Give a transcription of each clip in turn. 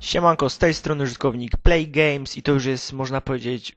Siemanko, z tej strony użytkownik Play Games i to już jest, można powiedzieć,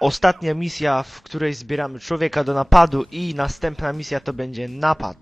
ostatnia misja, w której zbieramy człowieka do napadu i następna misja to będzie napad.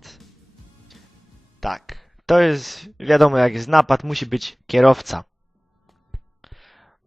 Tak, to jest, wiadomo jak jest napad, musi być kierowca.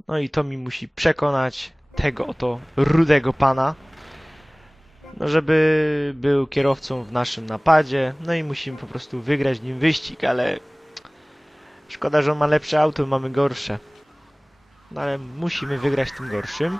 No i to mi musi przekonać tego oto rudego pana, no żeby był kierowcą w naszym napadzie, no i musimy po prostu wygrać nim wyścig, ale Szkoda, że on ma lepsze auto, mamy gorsze. No ale musimy wygrać tym gorszym.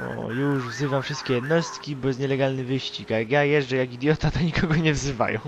O, już wzywam wszystkie jednostki, bo jest nielegalny wyścig. A jak ja jeżdżę jak idiota, to nikogo nie wzywają.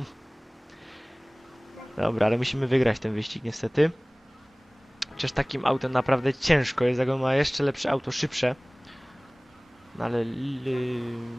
Dobra, ale musimy wygrać ten wyścig niestety. Chociaż takim autem naprawdę ciężko jest, jak on ma jeszcze lepsze auto, szybsze. No ale li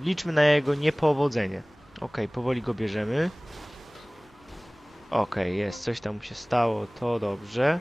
liczmy na jego niepowodzenie. Okej, powoli go bierzemy. Okej, jest, coś tam się stało, to dobrze.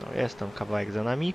No, jest tam kawałek za nami,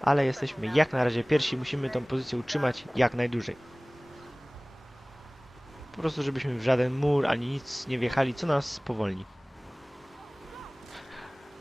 ale jesteśmy jak na razie pierwsi, musimy tą pozycję utrzymać jak najdłużej. Po prostu, żebyśmy w żaden mur ani nic nie wjechali, co nas spowolni.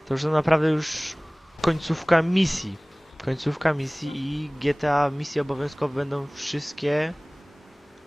To już to naprawdę już końcówka misji. Końcówka misji i GTA misje obowiązkowe będą wszystkie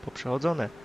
poprzechodzone.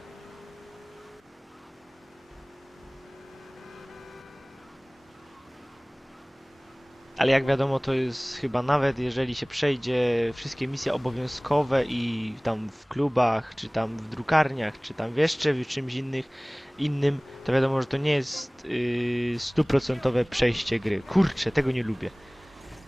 Ale jak wiadomo, to jest chyba nawet jeżeli się przejdzie wszystkie misje obowiązkowe i tam w klubach, czy tam w drukarniach, czy tam w jeszcze w czymś innych, innym, to wiadomo, że to nie jest yy, stuprocentowe przejście gry. Kurczę, tego nie lubię.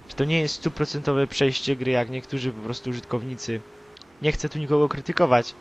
Że to nie jest stuprocentowe przejście gry, jak niektórzy po prostu użytkownicy. Nie chcę tu nikogo krytykować,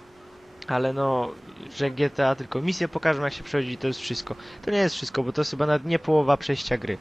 ale no, że GTA tylko misje pokażą jak się przechodzi, to jest wszystko. To nie jest wszystko, bo to jest chyba nawet nie połowa przejścia gry.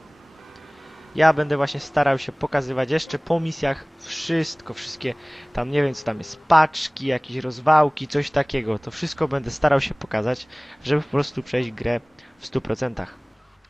Ja będę właśnie starał się pokazywać jeszcze po misjach wszystko, wszystkie tam nie wiem co tam jest, paczki, jakieś rozwałki, coś takiego. To wszystko będę starał się pokazać, żeby po prostu przejść grę w 100%.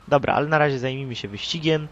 Dobra, ale na razie zajmijmy się wyścigiem.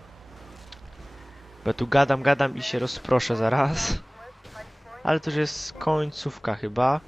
Bo tu gadam, gadam i się rozproszę zaraz. Ale to już jest końcówka chyba.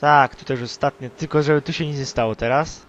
Tak, tu też ostatnie, tylko żeby tu się nic nie stało teraz.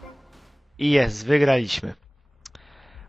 I jest, wygraliśmy.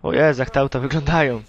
O Jezu, jak te auta wyglądają.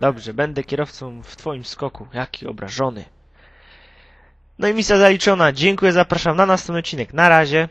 Dobrze, będę kierowcą w twoim skoku. Jaki obrażony. No i misja zaliczona. Dziękuję, zapraszam na następny odcinek. Na razie.